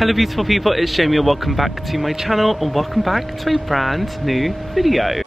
Hello beautiful people, it's Jamie and welcome back to my channel and welcome back to a brand new video.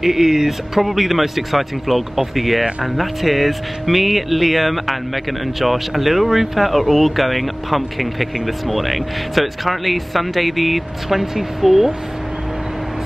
It is probably the most exciting vlog of the year and that is me, Liam and Megan and Josh and little Rupert are all going pumpkin picking this morning. So it's currently Sunday the 24th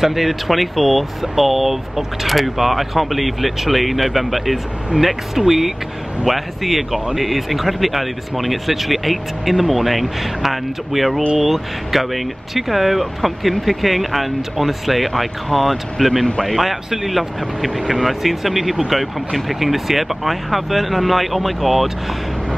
Sunday the 24th of October. I can't believe literally November is next week. Where has the year gone? It is incredibly early this morning. It's literally 8 in the morning and we are all going to go pumpkin picking and honestly I can't blimmin' wait. I absolutely love pumpkin picking and I've seen so many people go pumpkin picking this year but I haven't and I'm like oh my god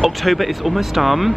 October is almost done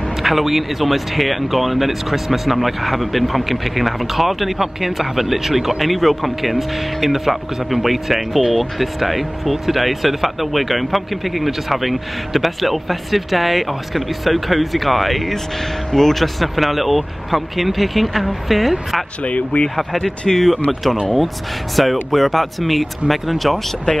Halloween is almost here and gone and then it's Christmas and I'm like I haven't been pumpkin picking I haven't carved any pumpkins I haven't literally got any real pumpkins in the flat because I've been waiting for this day for today. So the fact that we're going pumpkin picking and just having the best little festive day. Oh it's gonna be so cozy guys. We're all dressed up in our little pumpkin picking outfits. Actually we have headed to McDonald's. So we're about to meet Megan and Josh. They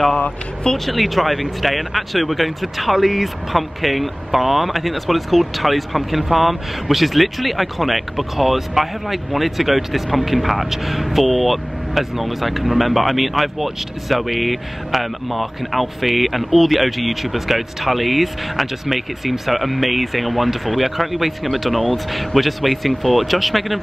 are fortunately driving today and actually we're going to Tulleys Pumpkin Farm. I think that's what it's called Tulleys pumpkin farm, which is literally iconic because I have like wanted to go to this pumpkin patch for as long as I can remember. I mean, I've watched Zoe, um, Mark and Alfie and all the OG YouTubers go to Tulleys and just make it seem so amazing and wonderful. We are currently waiting at McDonald's. We're just waiting for Josh, Megan and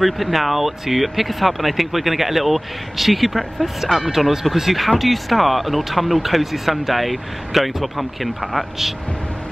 Rupert now to pick us up and I think we're gonna get a little cheeky breakfast at McDonald's because you, how do you start an autumnal cozy Sunday going to a pumpkin patch?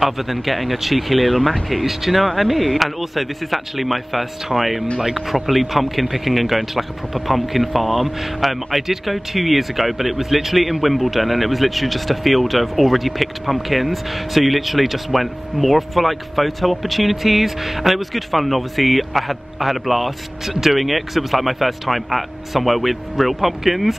other than getting a cheeky little Mackey's, do you know what I mean? And also this is actually my first time like properly pumpkin picking and going to like a proper pumpkin farm. Um, I did go two years ago but it was literally in Wimbledon and it was literally just a field of already picked pumpkins. So you literally just went more for like photo opportunities and it was good fun and obviously I had I had a blast doing it because it was like my first time at somewhere with real pumpkins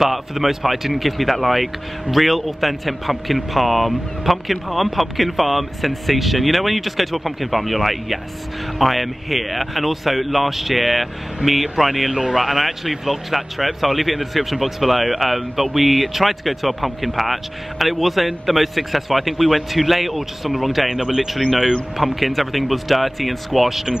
but for the most part it didn't give me that like real authentic pumpkin palm, pumpkin palm, pumpkin farm sensation. You know when you just go to a pumpkin farm you're like, yes, I am here. And also last year, me, Bryony and Laura, and I actually vlogged that trip, so I'll leave it in the description box below, um, but we tried to go to a pumpkin patch and it wasn't the most successful. I think we went too late or just on the wrong day and there were literally no pumpkins. Everything was dirty and squashed and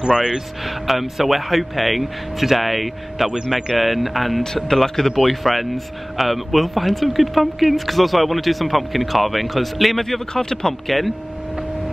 gross. Um, so we're hoping today that with Megan and the luck of the boyfriends, um, we'll find some good pumpkins because also I want to do some pumpkin carving because Liam, have you ever carved a pumpkin?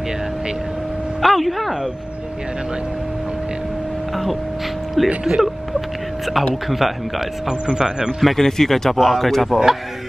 Yeah, I hate it. Oh, you have? Yeah, I don't like pumpkin. Oh, Liam does not like pumpkins. I will convert him, guys. I'll convert him. Megan, if you go double, I'll go ah, double.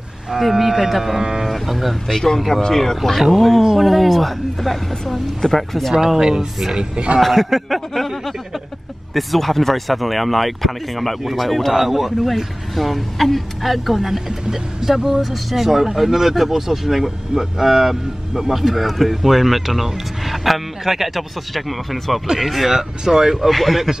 Liam, you go double. I'm going bacon Strong cappuccino. roll. quite Oh, One of those ones, the breakfast one. the breakfast Yeah, I didn't rolls. see anything. Uh, This has all happened very suddenly. I'm like panicking. I'm like, what do I Uh, order? what? I'm gonna wait. Um, Um, uh, go on then. D- d- double sausage egg so another double sausage egg Mc- Mc- um, McMuffin meal, please. We're in McDonald's. Um, can I get a double sausage egg McMuffin as well, please? Yeah. Sorry. Uh, what next?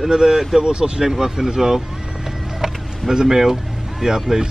Another double sausage egg McMuffin as well. There's a meal. Yeah, please.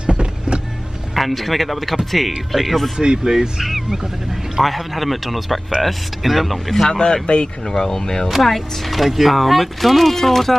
And can I get that with a cup of tea, please? A cup of tea, please. Oh my god, they're gonna I haven't had a McDonald's breakfast in the Um, longest Have a bacon roll meal. Right. Thank you. Oh, Thank McDonald's you. order.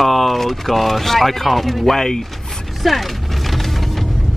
Oh gosh, Right, I can't we go. wait. So,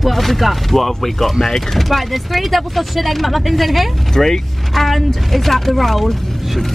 what have we got? What have we got, Meg? Right, there's three double sausage egg McMuffins in here. Three. And is that the roll?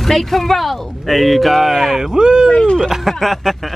Bacon roll. There you go. Woo! Roll.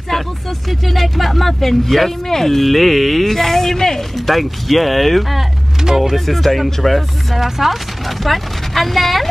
double sausage and egg McMuffin. yes, Jamie. please. Jamie. Thank you. Uh, Oh, this is dangerous. sausage- No, that's us. That's fine. And then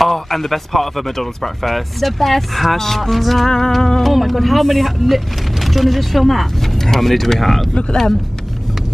Oh, and the best part of a McDonald's breakfast. the best Hash part. browns. Oh my god, how many? Do you want to just film that? How many do we have? Look at them.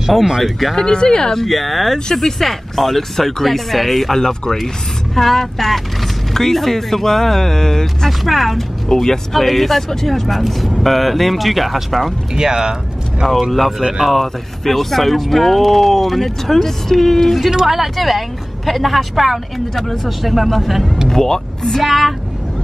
Oh my god. Can you see them? Yes. Should be six. Oh, it looks so greasy. I love grease. Perfect. Grease Love is the word. Hash brown. Oh, yes, Oh, but you guys got two hash browns. Uh, Liam, do you get a hash brown? Yeah. Oh, lovely. Oh, they feel Hash so brown, hash brown. warm and And the- toasty. Do you know what I like doing? Putting the hash brown in the double and sausage egg muffin. What? Yeah.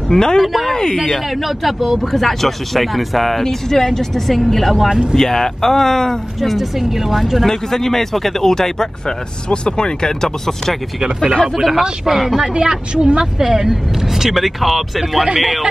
No No, way. no, no, no, not double because actually. Josh is shaking his head. You need to do it in just a singular one. Yeah. Uh, Just a singular one. Do you no, because then you may as well get the all-day breakfast. What's the point in getting double sausage egg if you're going to fill it up with the a hash brown? like the actual muffin. It's too many carbs in one meal.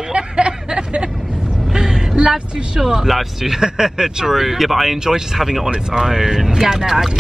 Life's too short. Life's too true. Yeah, but I enjoy just having it on its own. Yeah, no, I do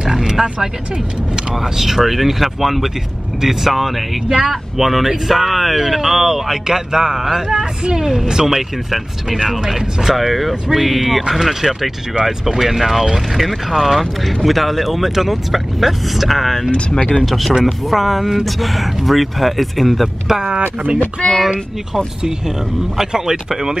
Mm. That's why I get two. Oh, that's true. Then you can have one with the, the Asani, Yeah. one on its Exactly. own. Oh, I get that. Exactly. It's all making sense to me It's now, all mate. making sense. So really we hot. haven't actually updated you guys, but we are now in the car with our little McDonald's breakfast, and Megan and Josh are in the front. Rupert is in the back. I mean, you can't you can't see him. I can't wait to put him on the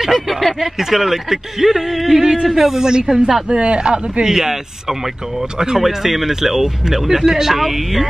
camera. He's gonna look the cutest. You need to film him when he comes out the out the booth. Yes. Oh my god. I can't wait to see him in his little little His little neckerchief.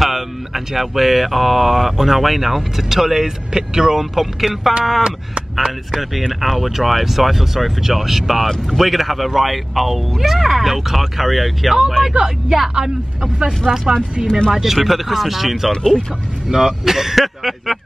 Um, and yeah, we are on our way now to Tulleys Pick Your Own Pumpkin Farm. And it's going to be an hour drive, so I feel sorry for Josh, but we're going to have a right old Yeah. little car karaoke, Oh aren't we? my god, yeah, I'm oh, first of all that's why I'm fuming. I did Should we put the Christmas now. tunes on? Oh, No, that is a-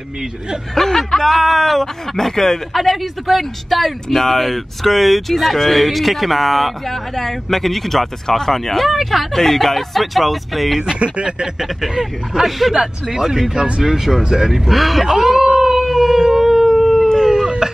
immediately. no! Megan! I know he's the Grinch, don't. He's No, the Scrooge, Grinch. He's actually- Scrooge, he's kick him out. Scrooge, Yeah, I know. Megan, you can drive this car, uh, can't you? Yeah, I can. There you go, switch roles please. I could actually. I can fair. cancel your insurance at any point. oh!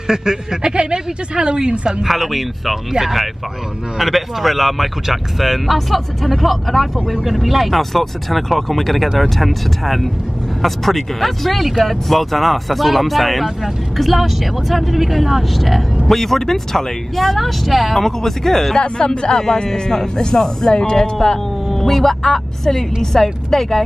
Okay, maybe just Halloween songs. Halloween songs, Yeah. okay, fine. Oh, no. And a bit of What? thriller, Michael Jackson. Our slot's at 10 o'clock and I thought we were going to be late. Our slot's at 10 o'clock and we're going to get there at 10 to 10. That's pretty good. That's really good. well done us, that's all I'm saying. Because last year, what time did we go last year? Well, you've already been to Tulleys? Yeah, last year. Oh my god, was it good? that sums it up. Well, it's not. It's not loaded, Oh. but we were absolutely soaked. There you go.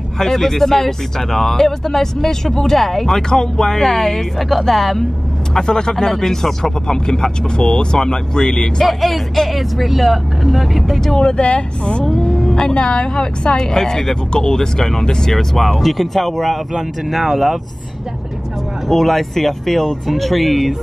Hopefully it was this the year most. will be better. It was the most miserable day. I can't wait. Those, I got them. I feel like I've And never been just- to a proper pumpkin patch before, so I'm like really excited. It is, it is. Really, look, look. They do all of this. Oh. I know. How exciting. Oh. Hopefully they've got all this going on this year as well. You can tell we're out of London now, loves. definitely tell we're out. All I see are fields and oh, trees.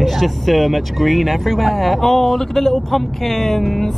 It's just so much green everywhere. Oh. oh, look at the little pumpkins.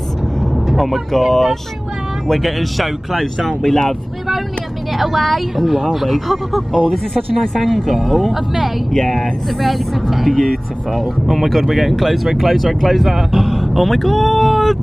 Oh my gosh. Everywhere. We're getting so close, aren't we, love? We're only a minute away. Oh, are we? Oh, this is such a nice angle. Of me. Yes. Is it really pretty? Beautiful. Oh my god, we're getting closer and closer and closer. Oh my god!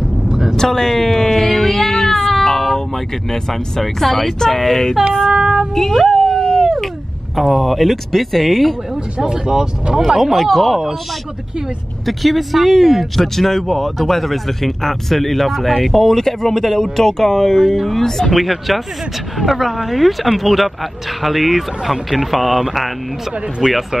Tulleys! Here we are. Oh my goodness, I'm so excited. Pumpkin Farm. Eee. Woo! Oh, it looks busy. Oh, it already does look- Oh my, Oh my god. gosh. Oh my god, the queue is. The queue is Massive. huge. But you know what? The I'm weather so is looking absolutely lovely. Oh, look at everyone with their little doggos. We have just arrived and pulled up at Tulleys Pumpkin Farm and Oh God, we are so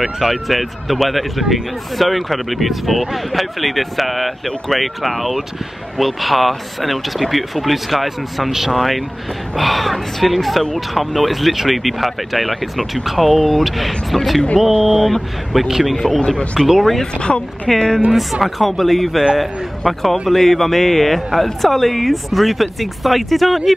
excited. The weather is looking so incredibly beautiful. Hopefully this uh, little grey cloud will pass and it will just be beautiful blue skies and sunshine. Oh, it's feeling so autumnal. It's literally the perfect day. Like it's not too cold, it's not too warm. We're queuing for all the glorious pumpkins. I can't believe it. I can't believe I'm here at Tulleys. Rupert's excited, aren't you,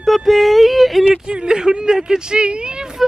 puppy? In your cute little neckerchief.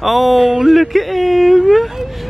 Oh, look at him.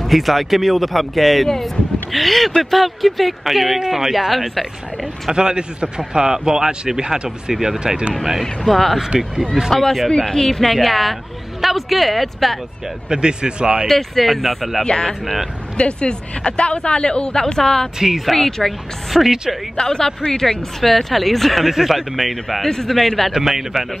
He's like, give me all the pumpkins. We're pumpkin picking. Are you excited? Yeah, I'm so excited. I feel like this is the proper. Well, actually, we had obviously the other day, didn't we? What? The spooky, the spooky Oh, our spooky event. evening, yeah. That was good, It but was good. But this is like This is- another level, yeah. isn't it? this is uh, that was our little that was our Teaser. pre-drinks. Free drinks. That was our pre-drinks for Tulleys. And this is like the main event. this is the main event. The main event of.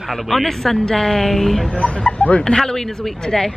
Halloween. on a Sunday, and Halloween is a week today,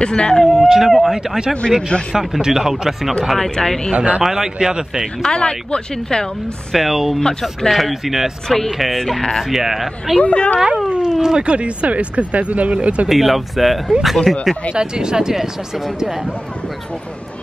isn't Ooh, it? do you know what? I, I don't really dress up and do the whole dressing up for I don't either. I like the other things. I like watching films. films, Hot chocolate, coziness, sweets, pumpkins. yeah. Yeah. I know. Oh my god, he's so it's because there's another little dog. He loves it. Should I do? Should I do it? Should I see if we do it?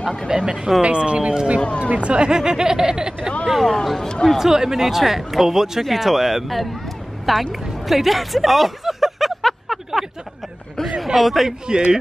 I'll give it a minute. Basically, we've, we've, we've taught we've taught him a new trick. oh, what trick you taught him? Um, bang, play dead. oh. oh, thank you.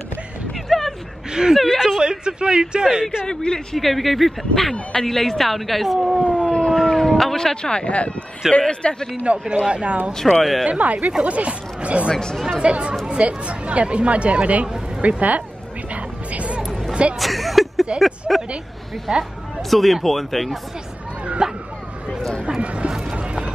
he does. So we You actually, taught him to play dead. so we dead. go, we literally go, we go, Rupert, bang, and he lays down and goes. Oh, wish I try it. Do It- it. It's definitely not going to work now. Try It it. might. Rupert, what's this? Sit, sit. Yeah, but he might do it. Ready? Rupert. Rupert, what's this? Sit, sit. Ready? Rupert. It's all the important things. Bang. Bang.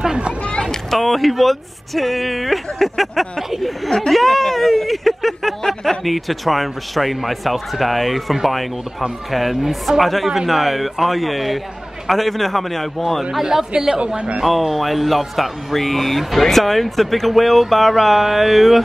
Bang. Oh, he wants to. Yay! I need to try and restrain myself today from buying all the pumpkins. Oh, I don't even know. loads. Are you? I don't even know how many I want. I love the little one. Oh, I love that wreath. Time to pick a wheelbarrow.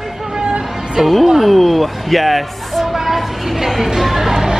Ooh, yes.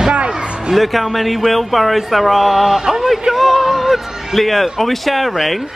Right. Look how many wheelbarrows there are. Oh my god! Leo, are we sharing?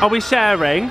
Are we sharing?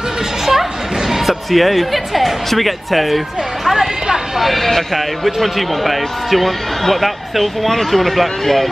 It's up to you. Get two. Should we get two? Two. I like this black one. Okay, which one do you want, babes? Do you want what that silver one or do you want a black one?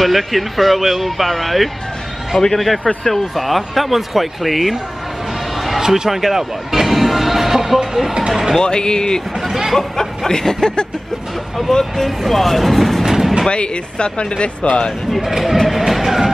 We're looking for a wheelbarrow. Are we gonna go for a silver? That one's quite clean. Should we try and get that one? What are you? I want this one. Wait, it's stuck under this one.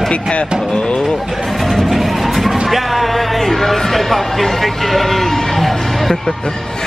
Be careful. Yay! Let's go pumpkin picking.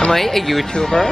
Am I a YouTuber?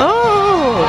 oh!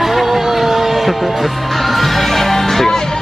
oh!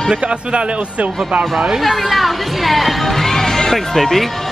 Look at us with our little silver barrow. Very loud, isn't it? Thanks, baby.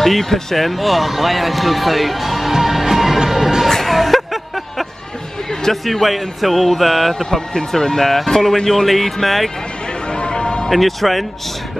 Are you pushing? Oh, why do I feel so? Just you wait until all the, the pumpkins are in there. Following your lead, Meg. And your trench. Oh,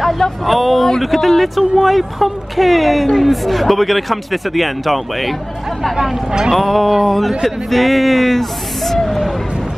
I love the oh, white look at the little white pumpkins. But we're going to come to this at the end, aren't we? Come back round here. Oh, look at this.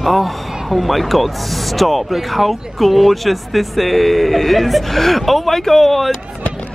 Oh, oh my god, stop. Look how gorgeous this is. Oh my god.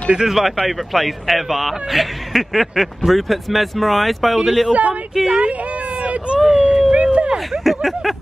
This is my favourite place ever. Rupert's mesmerised by all the little so pumpkins. excited. Oh.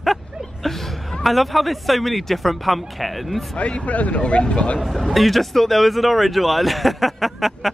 Rupert. I love how there's so many different pumpkins. Why you put it as an orange one? You just thought there was an orange one. and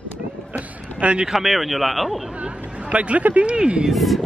then you come here and you're like, oh, like look at these.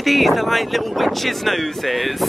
At these, they're like little witches' noses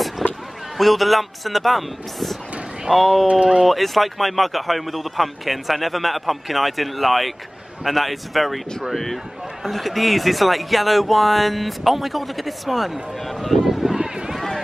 with all the lumps and the bumps. Oh, it's like my mug at home with all the pumpkins. I never met a pumpkin I didn't like, and that is very true. And look at these, these are like yellow ones. Oh my god, look at this one.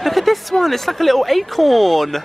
Look at this one, it's like a little acorn.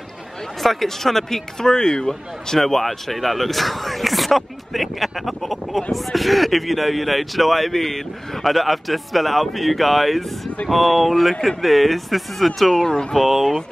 It's like it's trying to peek through. Do you know what actually? That looks like something else. If you know, you know. Do you know what I mean? I don't have to spell it out for you guys. Oh, look at this. This is adorable.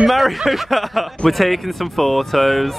Mario Kart. We're taking some photos.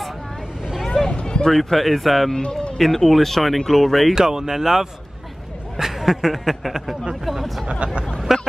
Rupert is um, in all his shining glory. Go on then, love.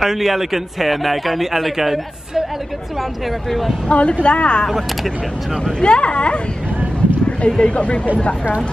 Only elegance here, Meg. Only elegance. No elegance around here, everyone. Oh, look at that. like a kid again, do you know what I mean? Yeah. There you go, you've got Rupert in the background.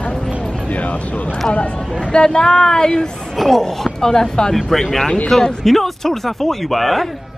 Yeah, I saw that. Oh, that's They're nice. Oh, Oh, they're fun. you break my ankle. You're not as tall as I thought you were.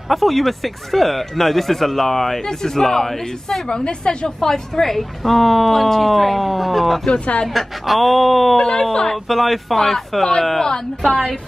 I thought you were six foot. No, this is a lie. This, is, wrong. lies. This is so wrong. This says you're five three. Oh. One, two, three. Your turn. Oh, Below five. below five Fi- foot. Five one. Five.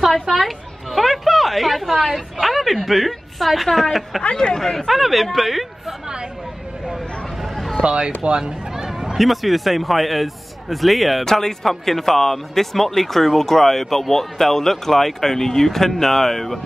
Five five. Five five? Five five. And I'm in boots. Five five. And you're in boots. And I'm in uh, boots. What am I? Five, one. You must be the same height as, as Liam. Tulleys Pumpkin Farm. This motley crew will grow, but what they'll look like, only you can know.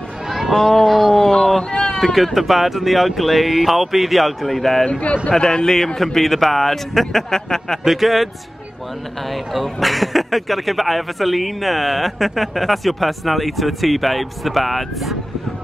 Oh, oh the good, the bad, and the ugly. I'll be the ugly then. The good, the and then Liam can be the bad. the good. One eye open. Gotta keep an eye out for Selena. That's your personality to a T, babes. The bads.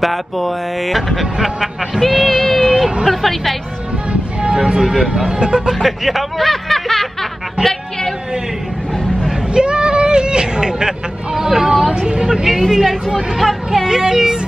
Bad boy. what a funny face. James already doing that. yeah, I'm already Thank you. Yay! Oh, easy go towards the pumpkins.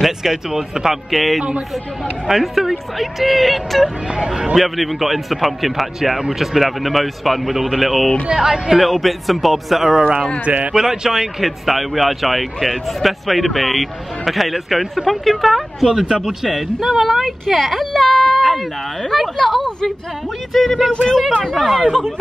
Let's go towards the pumpkins. Oh my god. I'm so excited! We haven't even got into the pumpkin patch yet and we've just been having the most fun with all the little I the little bits and bobs that are around Yeah. it. We're like giant kids though, we are giant kids. Best way to be. Okay, let's go into the pumpkin patch. What, the double chin? No, I like it. Hello. Hello. Hello. Oh, Rupert. What are you doing in my wheelbarrow?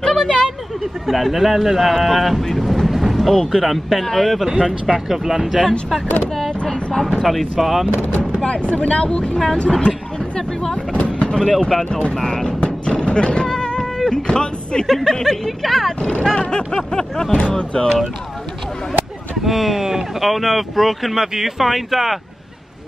Come on then. la la la la la. Oh good, I'm bent over the hunchback of London. Hunchback of the Tulleys farm. Tulleys farm. Right, so we're now walking around to the pumpkins, everyone. I'm a little bent old man. Hello. You can't see me! you can, you can. Oh, God. Oh, oh no, I've broken my viewfinder.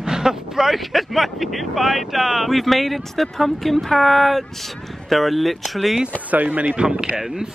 I've broken my viewfinder. We've made it to the pumpkin patch. There are literally so many pumpkins.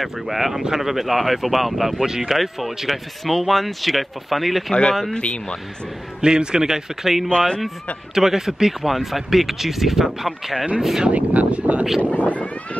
Everywhere. I'm kind of a bit like overwhelmed. Like, what do you go for? Do you go for small ones? Do you go for funny looking I go ones? for clean ones. Liam's gonna go for clean ones. do I go for big ones, like big juicy fat pumpkins? I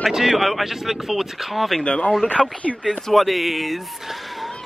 I do. I, I just look forward to carving them. Oh, look how cute this one is.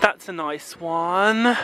That's a nice one.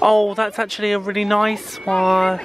Oh, that's actually a really nice one.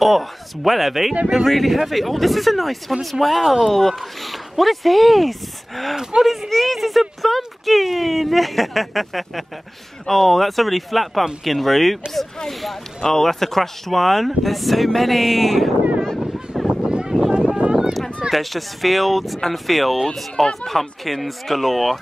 Oh, it's well heavy. They're really heavy. Oh, this is a nice one as well. What is this? What is this? It's a pumpkin. oh, that's a really flat pumpkin, Roops. Oh, that's a crushed one. There's so many. There's just fields and fields of pumpkins galore.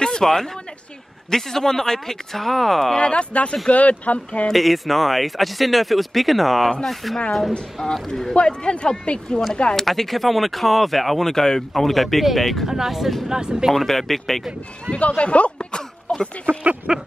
This one? the next to you. This is the one that I picked up. Yeah, that's that's a good pumpkin. It is nice. I just didn't know if it was big enough. It's nice and round. Well, it depends how big you want to go. I think if I want to carve it, I want to go. I want to go big, big. A nice and nice and big. I want to go big, big. You gotta go for some big. Oh,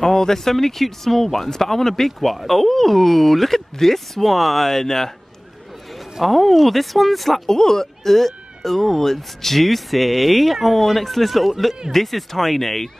Oh, there's so many cute small ones, but I want a big one. Oh, look at this one. Oh, this one's like oh, uh, oh, it's juicy. Oh, next to this little look. This is tiny.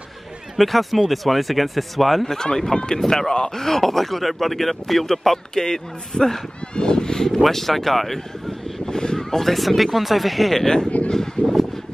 Look how small this one is against this one. Look how many pumpkins there are. Oh my god, I'm running in a field of pumpkins. Where should I go? Oh, there's some big ones over here.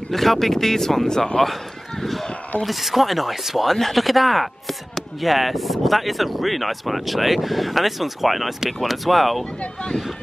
Look how big these ones are. Oh, this is quite a nice one. Look at that. Yes. Well, that is a really nice one, actually. And this one's quite a nice big one as well.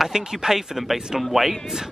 I think you pay for them based on weight.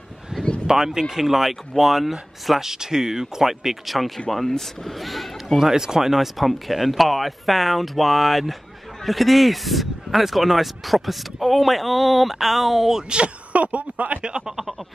But I'm thinking like one slash two quite big chunky ones. Oh, that is quite a nice pumpkin. Oh, I found one. Look at this. And it's got a nice proper Oh, my arm. Ouch. Oh, my arm.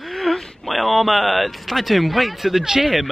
My arm hurts. It's like doing weights at the gym.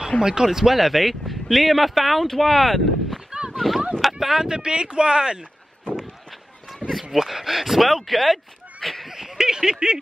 Oh my god, it's well heavy. Liam, I found one. I found a big one. It's, w- it's well good.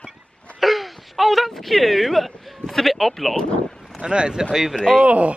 oh, that's cute. It's a bit oblong. I know it's overly. Oh,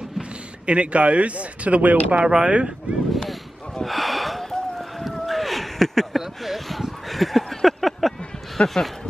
in it goes to the wheelbarrow.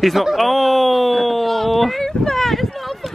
He's not. Oh.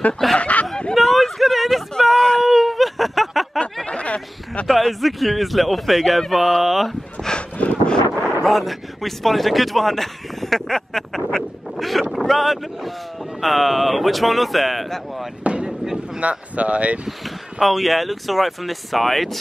no, he's got it in his mouth. that is the cutest little thing ever. Run! We spotted a good one. Run! Uh, which one was it? That one. It looked good from that side. Oh yeah, it looks alright from this side.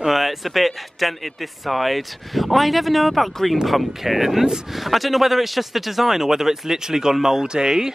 Uh, it's a bit dented this side. I never know about green pumpkins. I don't know whether it's just the design or whether it's literally gone mouldy.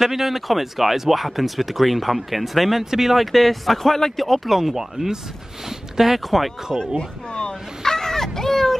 Let me know in the comments, guys, what happens with the green pumpkins. Are they meant to be like this? I quite like the oblong ones. They're quite cool. Ew,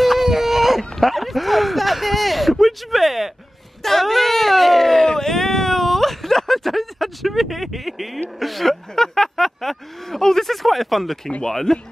I just touched that bit. Which bit? oh, ew! No, don't touch me! oh, this is quite a fun looking one.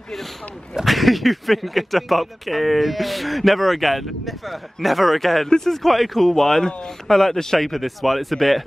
you fingered a pumpkin. Never again. Never. Never again. This is quite a cool one. I like the shape of this one. It's a bit,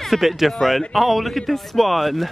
it's a bit different. Oh, look at this one.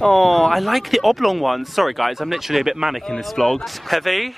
Oh, I like the oblong ones. Sorry, guys, I'm literally a bit manic in this vlog. Heavy.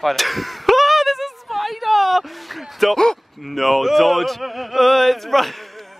Spider. oh, there's a spider! Do- no, dodge. Uh, it's right.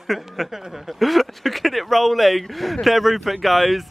Look at it rolling. There Rupert goes.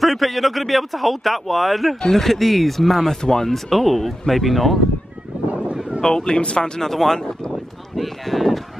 Rupert, you're not going to be able to hold that one. Look at these mammoth ones. Oh, maybe not. Oh, Liam's found another one.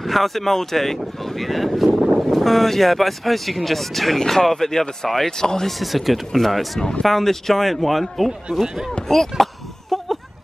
How's it mouldy? Oh yeah, but I suppose you can just carve it the other side. Oh, this is a good. one. No, it's not. Found this giant one. Oh, oh, oh.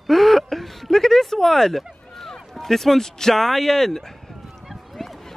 Look at this one. This one's giant.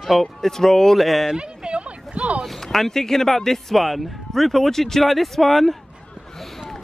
Oh, it's rolling. Oh my god. I'm thinking about this one. Rupert, what do you, do you like this one?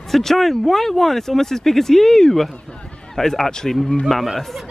It's a giant white one. It's almost as big as you. That is actually mammoth.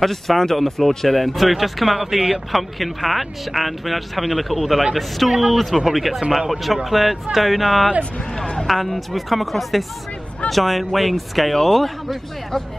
I just found it on the floor chilling. So we've just come out of the pumpkin patch and we're now just having a look at all the like the stalls. We'll probably get some like hot chocolates, donuts, and we've come across this giant weighing scale.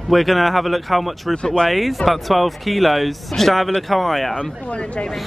We're gonna have a look how much Rupert weighs. About 12 kilos. Should I have a look how I am? Come on, Jamie.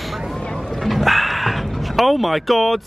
Oh my god!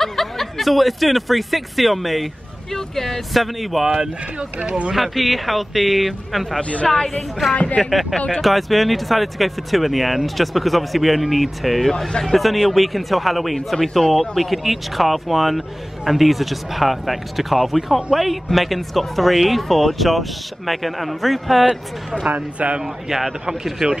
so it's doing a 360 on me. Feel good. 71. Feel good. Happy, healthy, and fabulous. Shining, thriving. Just- Guys, we only decided to go for two in the end, just because obviously we only need two. There's only a week until Halloween, so we thought we could each carve one, and these are just perfect to carve. We can't wait. Megan's got three for Josh, Megan, and Rupert, and um, yeah, the pumpkin field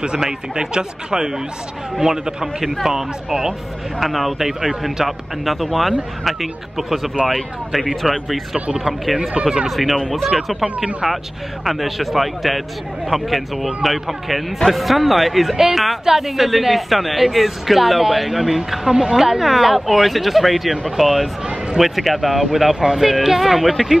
was amazing. They've just closed one of the pumpkin farms off, and now they've opened up another one. I think because of like they need to like restock all the pumpkins because obviously no one wants to go to a pumpkin patch, and there's just like dead pumpkins or no pumpkins. The sunlight is It's stunning, absolutely it? stunning. It's It's glowing. stunning. I mean, come on now. Or is it just radiant because we're together with our partners Together. and we're picking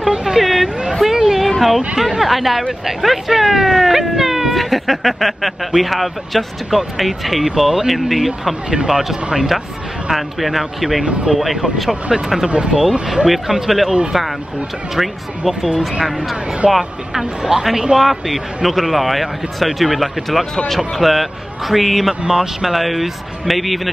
pumpkins? Willing. How cute. I know, it's so Best friends! we have just got a table in the Mm-hmm. pumpkin bar just behind us and we are now queuing for a hot chocolate and a waffle. We have come to a little van called Drinks, Waffles and Coffee. And coffee. And coffee. Not gonna lie, I could so do with like a deluxe hot chocolate, cream, marshmallows, maybe even a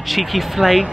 cheeky flake,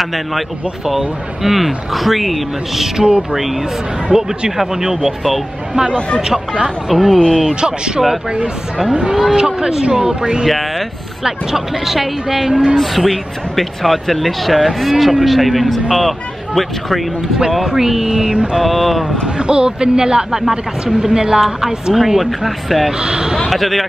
and then like a waffle. Mmm, cream, strawberries. What would you have on your waffle? My waffle chocolate. Ooh, Choc strawberries. Oh. Chocolate strawberries. Yes. Like chocolate shavings. Sweet, bitter, delicious chocolate shavings. Oh, whipped cream on top. Mm. Whipped cream. Oh, Or vanilla, like Madagascar vanilla ice cream. ooh, a classic. I don't think I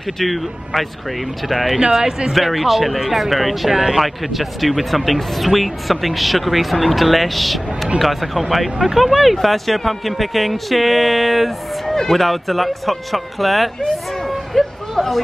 could do ice cream today. No, it's- it's very cold, chilly. it's It's very very cold, chilly. yeah. I could just do with something sweet, something sugary, something delish. And guys, I can't wait. I can't wait. First year pumpkin picking. Cheers. With our deluxe hot chocolates.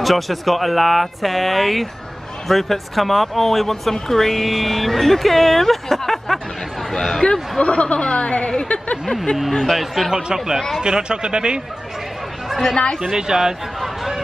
Josh has got a latte. Rupert's come up. Oh, he wants some cream. Look at him. Good boy. That is good hot chocolate. Good hot chocolate, baby. Is it nice? Delicious.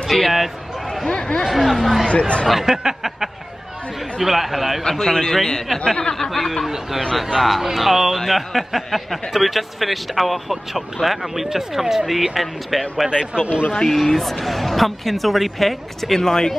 Cheers. you were like, hello, I'm I thought trying to drink. I thought you- I thought you were going like that. Oh was no. Oh, like, okay. so we've just finished our hot chocolate and we've just come to the end bit where they've got all of these pumpkins already picked in like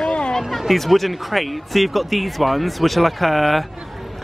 these wooden crates. So you've got these ones which are like a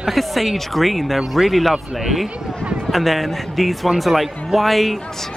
like a sage green. They're really lovely. And then these ones are like white.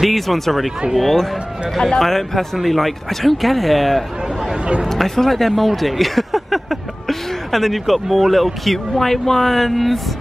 These ones are really cool. I don't personally like I don't get it. I feel like they're mouldy. and then you've got more little cute white ones,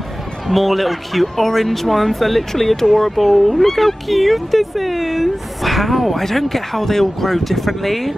more little cute orange ones. They're literally adorable. Look how cute this is. Wow, I don't get how they all grow differently.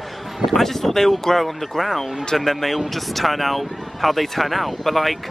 I just thought they all grow on the ground and then they all just turn out how they turn out. But like,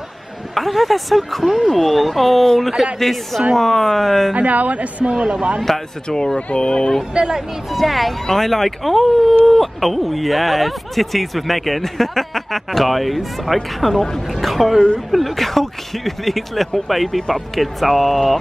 I don't know, they're so cool. Oh, look I at like this these one. I know, I want a smaller one. That's adorable. They're like me today. I like, oh, oh yes, titties with Megan. Guys, I cannot cope. Look how cute these little baby pumpkins are.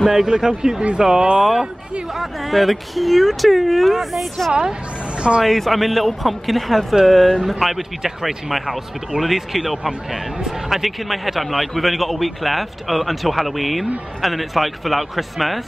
Meg, look how cute these are. Cute, aren't they? They're the cutest. Aren't they, Josh? Guys, I'm in little pumpkin heaven. I would be decorating my house with all of these cute little pumpkins. I think in my head I'm like, we've only got a week left uh, until Halloween, and then it's like full out Christmas.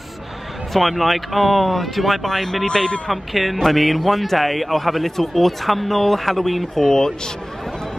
So I'm like, oh, do I buy a mini baby pumpkin? I mean, one day I'll have a little autumnal Halloween porch.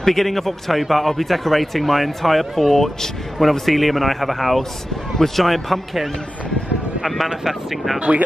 Beginning of October, I'll be decorating my entire porch when obviously Liam and I have a house with giant pumpkin. I'm manifesting that. We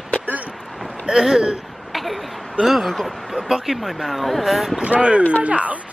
Ugh, I've got a bug in my mouth. Gross.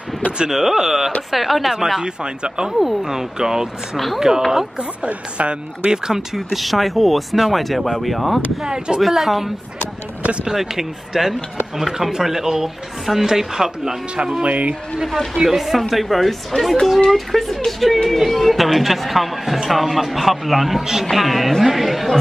I don't know. So, oh no, It's my not. viewfinder. Oh, Oh. oh god. Oh, Oh, god. oh god. Um, we have come to the Shy Horse. No idea where we are. No, But just we've below come Kingston, just below Kingston, and we've come for a little Sunday pub lunch, haven't we? Look how cute Little. Sunday roast. Oh my god, Christmas tree! So we've just come for some pub lunch in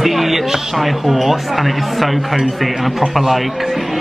the Shy Horse, and it is so cosy and a proper like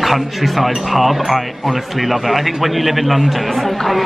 countryside pub. I honestly love it. I think when you live in London,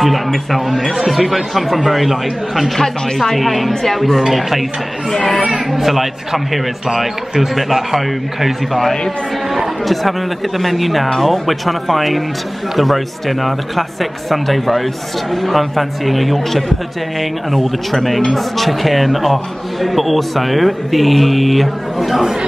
you like miss out on this because we both come from very like countryside, Countryside homes, yeah, rural yeah. places. Yeah. So like to come here is like feels a bit like home, cozy vibes. Just having a look at the menu now. We're trying to find the roast dinner, the classic Sunday roast. I'm fancying a Yorkshire pudding and all the trimmings, chicken, oh, but also the,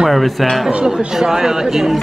where is it?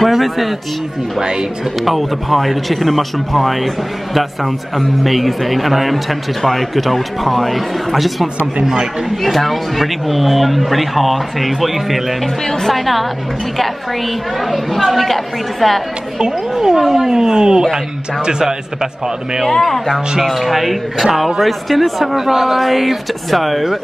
Where is it? Oh, the pie, the chicken and mushroom pie. That sounds amazing, and I am tempted by a good old pie. I just want something like down. really warm, really hearty. What are you feeling? If we all sign up, we get a free, we get a free dessert. Ooh, Yeah, and down dessert is the best part of the meal. Yeah. Cheesecake. Our roast dinners have arrived. So,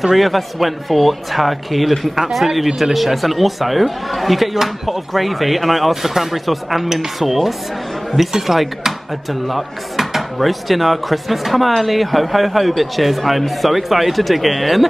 three of us went for turkey, looking absolutely Turkey. delicious. And also, you get your own pot of gravy, and I asked for cranberry sauce and mint sauce. This is like a deluxe roast dinner. Christmas come early. Ho, ho, ho, bitches. I'm so excited to dig in.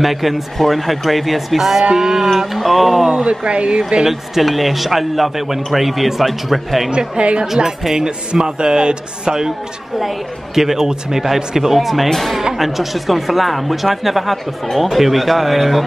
Megan's pouring her gravy as we speak. All Oh. the gravy. It looks delish. I love it when gravy is like dripping. Dripping, like- Dripping, smothered, soaked. plate. Give it all to me, babes. Give it all to me. And Josh has gone for lamb, which I've never had before. Here we go.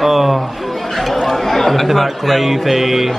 Oh, look at that gravy.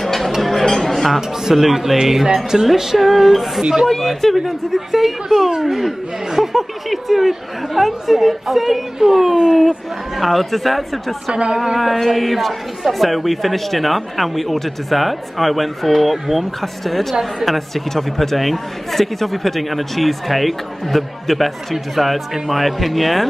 Absolutely delicious. What are you doing under the table? What are you doing under the table? Our desserts have just arrived. So we finished dinner and we ordered desserts. I went for warm custard and a sticky toffee pudding. Sticky toffee pudding and a cheesecake, the, the best two desserts in my opinion.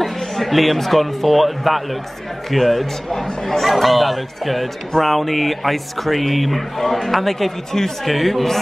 Liam's gone for that looks good. That looks good. Brownie, ice cream, and they gave you two scoops,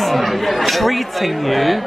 treating you.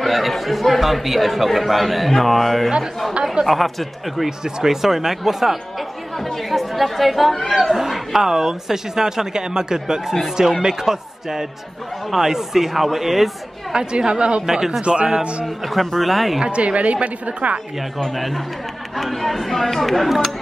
But if you can't beat a chocolate brownie. No. I've got. I'll have to agree to disagree. Sorry, Meg, what's up? If you have any custard left over, Oh, so she's now trying to get in my good books and steal me custard. I see how it is. I do have a whole pot Megan's of got um, a creme brulee. I do. Ready? Ready for the crack? Yeah, go on then.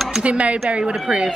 Do you think Mary Berry would approve?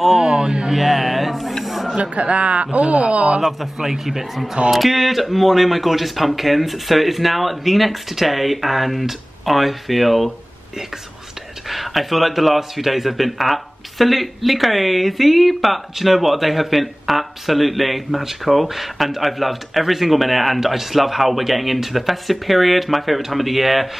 Oh, yes. Look at that. Look at that. Oh, I Oh, love the flaky bits on top. Good morning, my gorgeous pumpkins. So it is now the next day, and I feel exhausted. I feel like the last few days have been absolutely crazy, but you know what? They have been absolutely magical, and I've loved every single minute, and I just love how we're getting into the festive period, my favourite time of the year.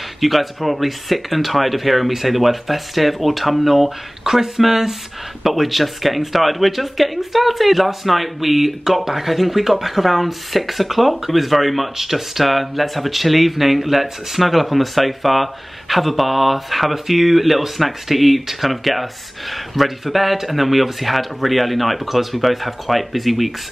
You guys are probably sick and tired of hearing me say the word festive, autumnal, Christmas, but we're just getting started. We're just getting started. Last night we got back, I think we got back around six o'clock. It was very much just uh, let's have a chill evening, let's snuggle up on the sofa, have a bath, have a few little snacks to eat to kind of get us ready for bed. And then we obviously had a really early night because we both have quite busy weeks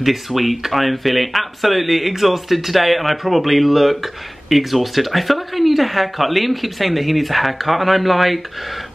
this week. I am feeling absolutely exhausted today and I probably look exhausted. I feel like I need a haircut. Liam keeps saying that he needs a haircut and I'm like,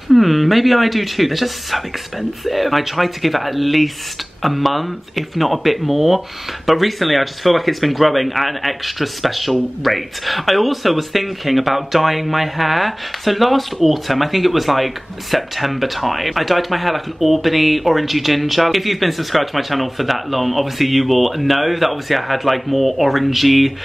hmm, maybe I do too. They're just so expensive. I try to give it at least a month, if not a bit more. But recently I just feel like it's been growing at an extra special rate. I also was thinking about dyeing my hair. So last autumn, I think it was like September time, I dyed my hair like an Albany orangey ginger. If you've been subscribed to my channel for that long, obviously you will know that obviously I had like more orangey,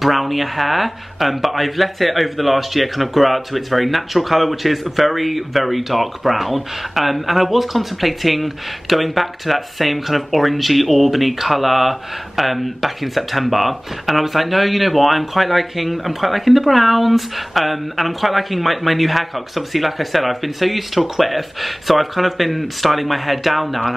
brownier hair. Um, but I've let it over the last year kind of grow out to its very natural colour, which is very, very dark brown. Um, and I was contemplating going back to that same kind of orangey Albany colour um, back in September. And I was like, no, you know what? I'm quite liking, I'm quite liking the browns, um, and I'm quite liking my, my new haircut because obviously, like I said, I've been so used to a quiff, so I've kind of been styling my hair down now, and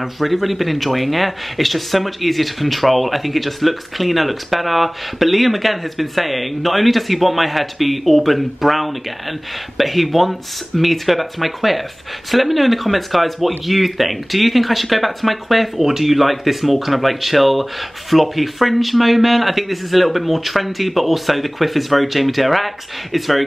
I've really, really been enjoying it. It's just so much easier to control. I think it just looks cleaner, looks better. But Liam again has been saying, not only does he want my hair to be auburn brown again, but he wants me to go back to my quiff. So let me know in the comments, guys, what you think. Do you think I should go back to my quiff, or do you like this more kind of like chill, floppy fringe moment? I think this is a little bit more trendy, but also the quiff is very Jamie X. It's very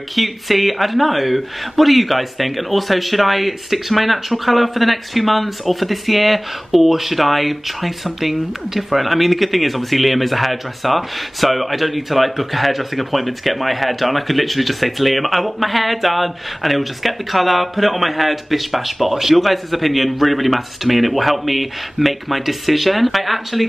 cutesy. I don't know. What do you guys think? And also, should I stick to my natural colour for the next few months or for this year, or should I try something different? I mean, the good thing is obviously Liam is a hairdresser, so I don't need to like book a hairdressing appointment to get my hair done. I could literally just say to Liam, I want my hair done, and he'll just get the colour, put it on my head, bish bash bosh. Your guys' opinion really, really matters to me, and it will help me make my decision. I actually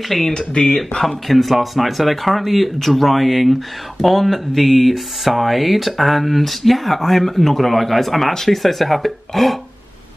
cleaned the pumpkins last night, so they're currently drying on the side, and yeah, I'm not gonna lie, guys, I'm actually so, so happy. Oh,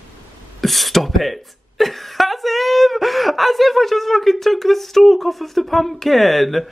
stop it. That's him! As if I just fucking took the stalk off of the pumpkin.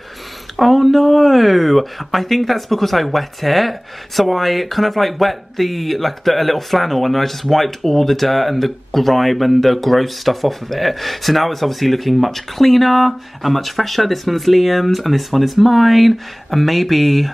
Oh no! I think that's because I wet it. So I kind of like wet the like the, a little flannel and I just wiped all the dirt and the grime and the gross stuff off of it. So now it's obviously looking much cleaner and much fresher. This one's Liam's and this one is mine. And maybe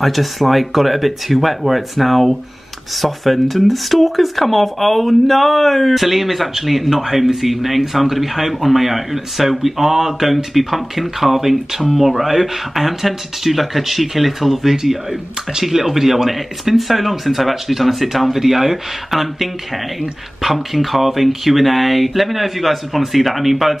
I just like got it a bit too wet where it's now softened and the stalk has come off. Oh no! So Liam is actually not home this evening, so I'm going to be home on my own. So we are going to be pumpkin carving tomorrow. I am tempted to do like a cheeky little video, a cheeky little video on it. It's been so long since I've actually done a sit down video and I'm thinking pumpkin carving Q&A. Let me know if you guys would want to see that. I mean, by the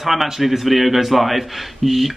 time actually this video goes live,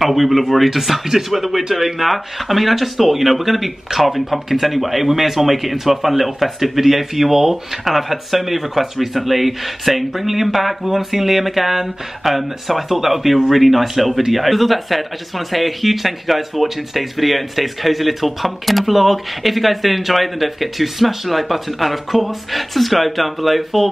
oh, we will have already decided whether we're doing that. I mean, I just thought, you know, we're going to be carving pumpkins anyway. We may as well make it into a fun little festive video for you all. And I've had so many requests recently saying, bring Liam back, we want to see Liam again. Um, so I thought that would be a really nice little video. With all that said, I just want to say a huge thank you guys for watching today's video and today's cozy little pumpkin vlog. If you guys did enjoy it, then don't forget to smash the like button and of course, subscribe down below for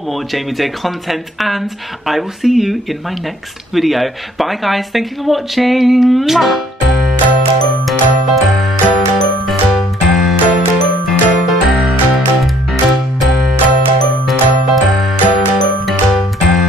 more Jamie Dear content and I will see you in my next video. Bye guys, thank you for watching. Mwah!